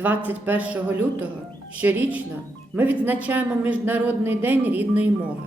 21 лютого щорічно ми відзначаємо Міжнародний день рідної мови.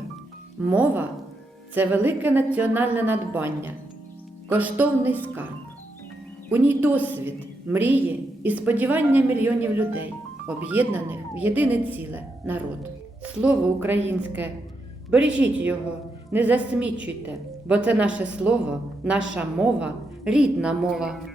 Мова це велике національне надбання, коштовний скарб. У ній досвід, мрії і сподівання мільйонів людей, об'єднаних в єдине ціле народ. Слово українське, бережіть його, не засмічуйте, бо це наше слово, наша мова, рідна мова.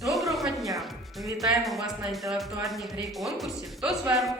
Доброго дня! Вітаємо вас на інтелектуальній грі конкурсі Хто зверху?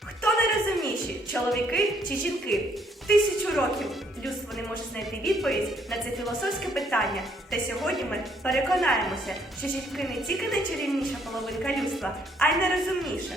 Хто найрозумніші, чоловіки чи жінки? Тисячу років людство не може знайти відповідь на це філософське питання. Та сьогодні ми переконаємося, що жінки не тільки найчарівніша половинка людства, а й найрозумніша.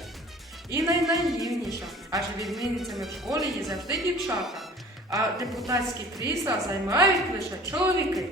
І найнаївніша, адже відмінницями в школі є завжди дівчата, а депутатські крісла займають лише чоловіки.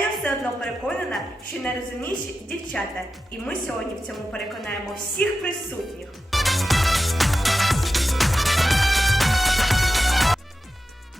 Я все одно переконана, що найрозумніші дівчата. І ми сьогодні в цьому переконаємо всіх присутніх.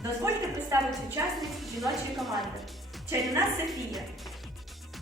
Дозвольте представити учасниць жіночої команди. Чарівна Софія,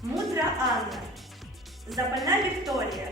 мудра Анна, запальна Вікторія,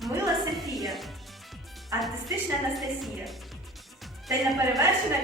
мила Софія, артистична Анастасія та й неперевершена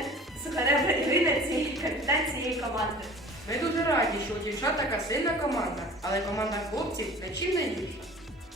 сухаребра Ірина цієї капітан цієї команди. Ми дуже раді, що у дівчат така сильна команда, але команда хлопців нічим не гірша.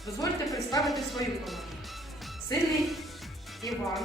Дозвольте представити свою команду. Сильний Іван,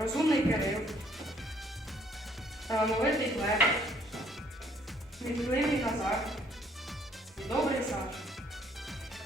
розумний Кирил, талановитий Глеб, сміливий Назар, добрий Саша.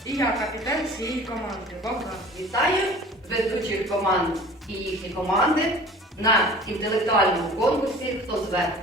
І я капітан цієї команди Богдан. Вітаю ведучих команд і їхні команди на інтелектуальному конкурсі Хто зверху.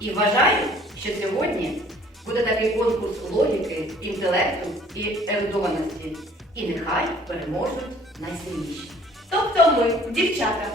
І вважаю, що сьогодні буде такий конкурс логіки, інтелекту і ерудованості. І нехай переможуть найсильніші. Тобто ми, дівчата.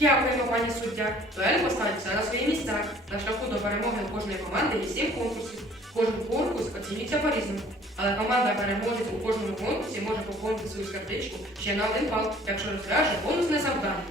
Дякуємо, пані суддя. Дуель поставить все на свої місця. На шляху до перемоги кожної команди є сім конкурсів. Кожен конкурс оцінюється по-різному. Але команда переможець у кожному конкурсі може поповнити свою скарбничку ще на один бал, якщо розв'яже бонусне завдання.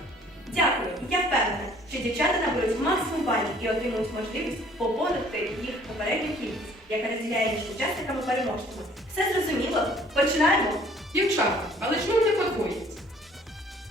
Дякую. Я впевнена, що дівчата наберуть максимум балів і отримують можливість поповнити їх попередню кількість, яка розділяє між учасниками переможцями. Все зрозуміло? Починаємо. Дівчата, але ж ну не подвоїться.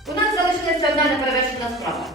У нас залишилася одна неперевершена справа.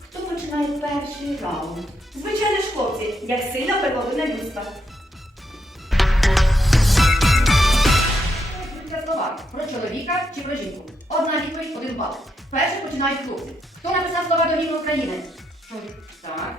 Хто починає перший раунд? Звичайно ж, хлопці, як сильна первовина людства. Про чоловіка чи про жінку. Одна відповідь, один бал. Перший починають хлопці. Хто написав слова до гімну України? Чоловік. Так.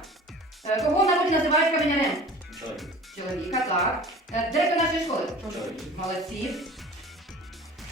Е, Кого в народі називають каменярем? Чоловік. Чоловіка, так. Е, Директор нашої школи? Чоловік. Молодці.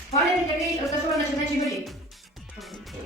Пам'ятник, який розташований на Чернечій горі?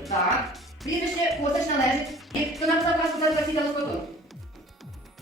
Так. Прізвище Коцач належить. І хто написав казку за Василя Лоскоту?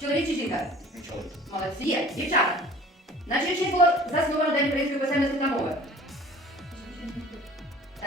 Чоловік чи жінка? Чоловік. Молодці. Дівчата. На чий було засновано День української писемності та мови?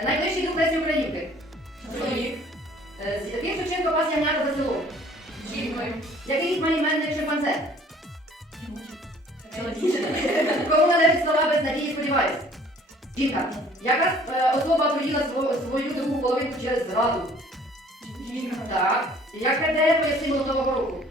Е, Найближчий друг Лесі Українки? Пас за село? Жінкою. Який іменник шимпанзе? Кому належить слова без надії сподіваюсь? Жінка. Яка е, особа поїла свою другу половинку через зраду? Жінка. Так. Яке дерево є символом Нового року?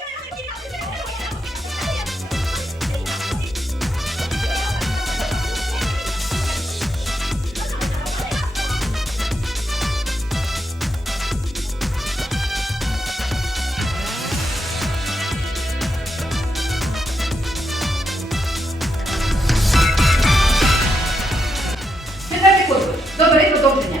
Завершення.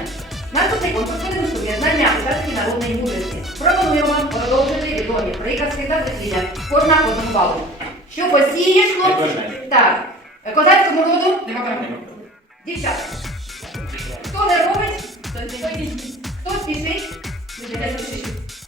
Наступний конкурс демонструє знання української народної мудрості. Пропонуємо продовжити відомі приказки та прислів'я. Кожна по одному балу. Що посієш, хлопці? Так. Козацькому роду дівчата. Хто не робить, хто спішить,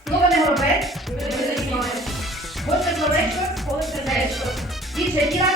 слово не горобець, Гостре словечко. Більше діла,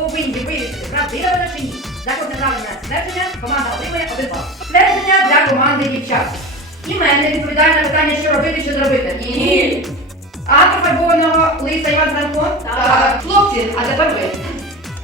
повинні вирішити, правдиве вона чи ні. За кожне правильне твердження команда отримує один бал. Твердження для команди дівчат. Іменник відповідає на питання, що робити, що зробити. Ні. Автор фарбованого листа Іван Франко? Так. Хлопці, а тепер ви.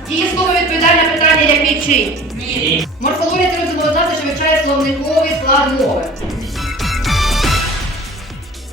Дієслово відповідає на питання, який чий? Ні. Морфологія це розділознавця, що вивчає словниковий склад мови.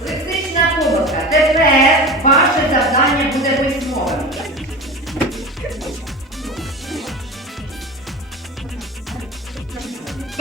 Лексична помилка. Тепер ваше завдання буде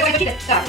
письмовим. Так.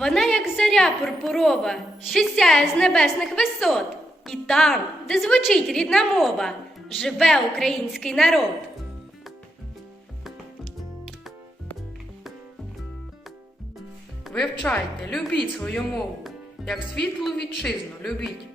Вона як зоря пурпурова, що сяє з небесних висот. І там, де звучить рідна мова, живе український народ. Вивчайте, любіть свою мову, як світлу вітчизну любіть,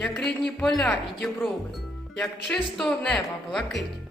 як рідні поля і діброви, як чисто неба блакить.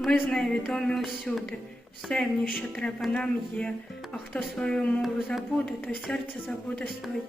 Ми з нею відомі усюди, все в що треба нам є, а хто свою мову забуде, то серце забуде своє.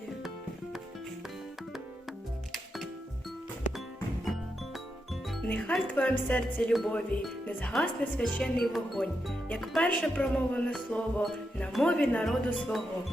Нехай в твоєму серці любові не згасне священний вогонь, як перше промовлене слово на мові народу свого.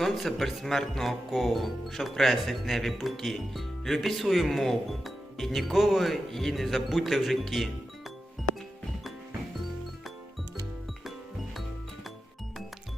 Сонце безсмертного колу, що креслить в небі путі, любіть свою мову і ніколи її не забудьте в житті.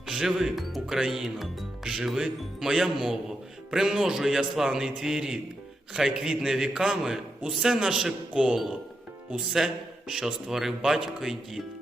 Живи, Україно, живи, моя мова, примножую я славний твій рід, хай квітне віками усе наше коло, усе, що створив батько й дід.